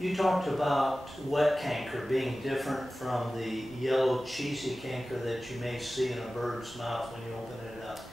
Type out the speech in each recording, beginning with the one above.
You talked about wet canker being different from the yellow cheesy canker that you may see in a bird's mouth when you open it up.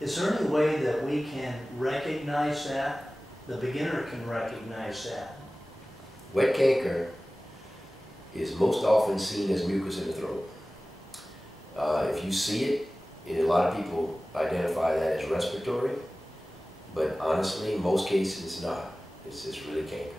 Is there any way that we can recognize that? The beginner can recognize that. Wet canker is most often seen as mucus in the throat. Uh, if you see it, and a lot of people identify that as respiratory, but honestly, in most cases it's not. It's just really canker.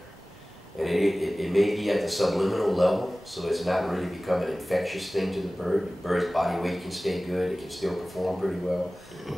And it, it, it may be at the subliminal level, so it's not really become an infectious thing to the bird. The bird's body weight can stay good, it can still perform pretty well.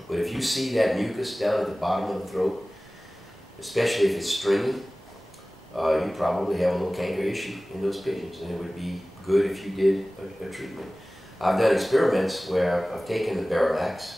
But if you see that mucus down at the bottom of the throat, especially if it's stringy, uh, you probably have a little canker issue in those pigeons, and it would be good if you did a, a treatment. I've done experiments where I've taken the Baramax,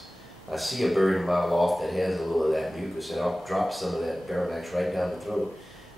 I see a bird in my loft that has a little of that mucus, and I'll drop some of that Baramax right down the throat,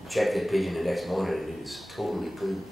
check that pigeon the next morning, and it is totally clean.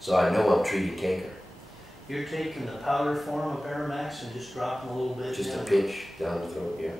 So I know I'm treating canker, You're taking the powder form of Baramax and just dropping a little bit just a pinch down the throat, yeah.